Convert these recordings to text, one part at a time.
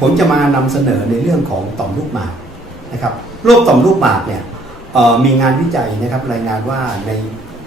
ผมจะมานำเสนอในเรื่องของต่อมลูกหมากนะครับโรคต่อมลูกหมากเนี่ยมีงานวิจัยนะครับรายงานว่าใน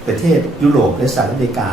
ประเทศยุโรปและสหรัฐอเมริกา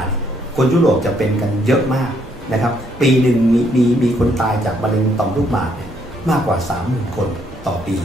คนยุโรปจะเป็นกันเยอะมากนะครับ ปีหนึ่งมีมีมีคนตายจากมะเร็งต่อมลูกหมากเนี่ยมากกว่า 30,000 คนต่อปี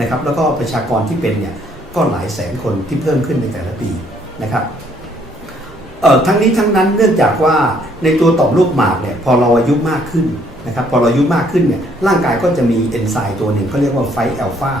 นะครับ แล้วก็ประชากรที่เป็นเนี่ยก็หลายแสนคนที่เพิ่มขึ้นในแต่ละปีนะครับทั้งนี้ทั้งนั้นเนื่องจากว่าในตัวต่อมลูกหมากเนี่ยพอเราอายุมากขึ้น นะครับพอเราอายุมากขึ้นเนี่ยร่างกายก็จะมีเอนไซม์ตัวหนึ่งเขาเรียกว่าไฟอัลฟา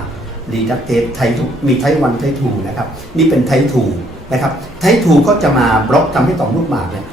รีดักเตสไทมีไทวันไททูนะครับนี่เป็นไททูนะครับไททูก็จะมาบล็อกทำให้ต่อมลูกหมากเนี่ย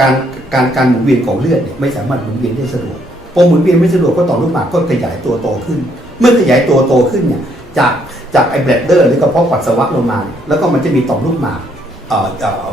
การการการหมุนเวียนของเลือดเนี่ยไม่สามารถหมุนเวียนได้สะดวกพอหมุนเวียนไม่สะดวกก็ต่อมลูกหมากก็ขยายตัวโตขึ้น เมื่อขยายตัวโตขึ้นเนี่ยจากจากไอแบลดเดอร์หรือกระเพาะปัสสาวะลงมา แล้วก็มันจะมีต่อมลูกหมาก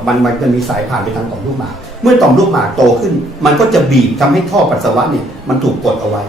มันมันจะมีสายผ่านไปทางต่อมลูกหมาก เมื่อต่อมลูกหมากโตขึ้น มันก็จะบีบทำให้ท่อปัสสาวะเนี่ยมันถูกกดเอาไว้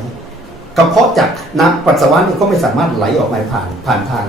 กระเพาะจากน้ำปัสสาวะเนี่ยก็ไม่สามารถไหลออกไปผ่านผ่านทาง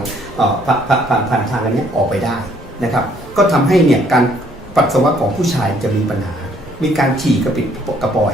ผ่านผ่านผ่านานทางอันนี้ออกไปได้นะครับ ก็ทำให้เนี่ยการปัสสาวะของผู้ชายจะมีปัญหา มีการฉี่กระปิดกระปอย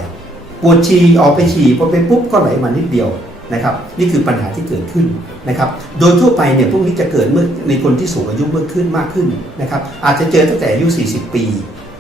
ปวดฉี่ออกไปฉี่พอไปปุ๊บก็ไหลมานิดเดียว นะครับนี่คือปัญหาที่เกิดขึ้นนะครับโดยทั่วไปเนี่ยพวกนี้จะเกิดเมื่อในคนที่สูงอายุเมื่อขึ้นมากขึ้นนะครับอาจจะเจอตั้งแต่อายุ 40 ปี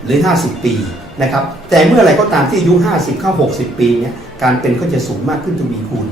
หรือ 50 ปีนะครับแต่เมื่อไรก็ตามที่อายุ 50 เข้า 60 ปีเนี่ยการเป็นก็จะสูงมากขึ้นทวีคูณ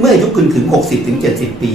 เมื่ออายุขึ้นถึง 60 ถึง 70 ปี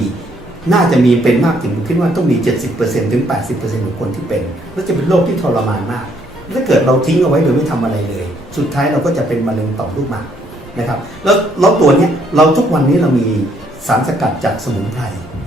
น่าจะมีเป็นมากถึงคิดว่าต้องมี 70%ถึง 80%ของคนที่เป็นแล้วจะเป็นโรคที่ทรมานมากถ้าเกิดเราทิ้งเอาไว้โดยไม่ทำอะไรเลย สุดท้ายเราก็จะเป็นมะเร็งต่อมลูกหมาก นะครับ แล้วแล้วตัวนี้เราทุกวันนี้เรามีสารสกัดจากสมุนไพร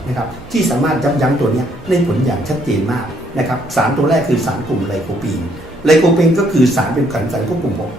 นะครับที่สามารถยับยั้งตัวนี้ได้ผลอย่างชัดเจนมากนะครับสารตัวแรกคือสารกลุ่มไลโคปีนไลโคปีนก็คือสารเป็นขันสารพวกกลุ่มของ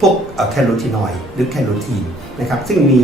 พวกแคโรทีนอยด์หรือแคโรทีนนะครับซึ่งมี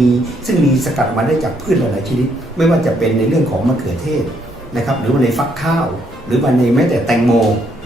ซึ่งมีสกัดมาได้จากพืชหลายๆชนิด ไม่ว่าจะเป็นในเรื่องของมะเขือเทศ นะครับหรือว่าในฟักข้าว หรือว่าในแม้แต่แตงโม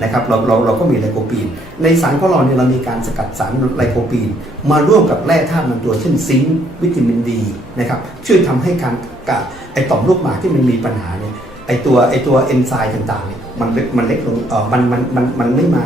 นะครับเราเราเราก็มีไลโคปีน ในสารของเราเนี่ยเรามีการสกัดสารไลโคปีน มาร่วมกับแร่ธาตุบางตัวเช่นซิงค์วิตามินดีนะครับช่วยทำให้การกะไอต่อมลูกหมากที่มันมีปัญหาเนี่ยไอตัวไอตัวเอนไซม์ต่างๆเนี่ยมันเล็กมันเล็กลงเออมันมันมันมันไม่มา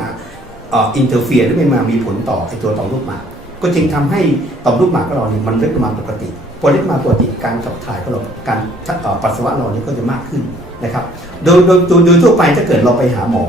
เอออินเตอร์เฟียหรือไม่มามีผลต่อไอตัวต่อมลูกหมากก็จึงทำให้ต่อมลูกหมากของเราเนี่ยมันเล็กลงมาปกติพอเล็กมาปกติการขับถ่ายของเราการเอ่อปัสสาวะเราเนี่ยก็จะมากขึ้น นะครับโดยโดยโดยทั่วไปถ้าเกิดเราไปหาหมอ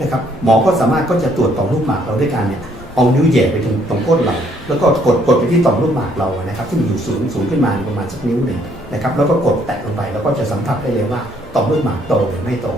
นะครับหมอก็สามารถก็จะตรวจต่อมลูกหมากเราด้วยการเนี่ยเอานิ้วแย่ไปถึงตรงก้นเรา แล้วก็กดกดไปที่ต่อมลูกหมากเรานะครับที่มันอยู่สูงสูงขึ้นมาประมาณสักนิ้วหนึ่งนะครับแล้วก็กดแตะลงไปแล้วก็จะสัมผัสได้เลยว่าต่อมลูกหมากโตหรือไม่โต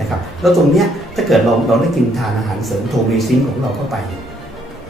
นะครับแล้วตรงเนี้ยถ้าเกิดเราเราได้กินทานอาหารเสริมโทเมซินของเราเข้าไป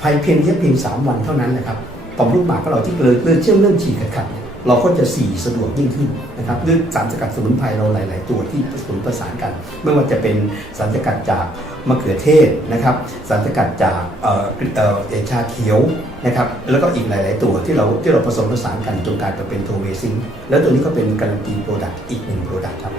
ภายเพียงแค่เพียง3วันเท่านั้นแหละครับต่อมลูกหมากของเราที่เกิดเลือดเชื่อมเรื่องฉี่ขัดๆ เราก็จะสีสะดวกยิ่งขึ้นนะครับด้วยสารสกัดสมุนไพรเราหลาย ๆ ตัวที่ผสมประสานกัน ไม่ว่าจะเป็นสารสกัดจากมะเขือเทศนะครับ สารสกัดจากเอ่อเอ่อเอชาเขียวนะครับ แล้วก็อีกหลาย ๆ ตัวที่เราที่เราผสมประสานกันจนกลายมาเป็นโทเวซิงแล้วตัวนี้ก็เป็นการันตีโปรดักต์อีกหนึ่งโปรดักต์ครับ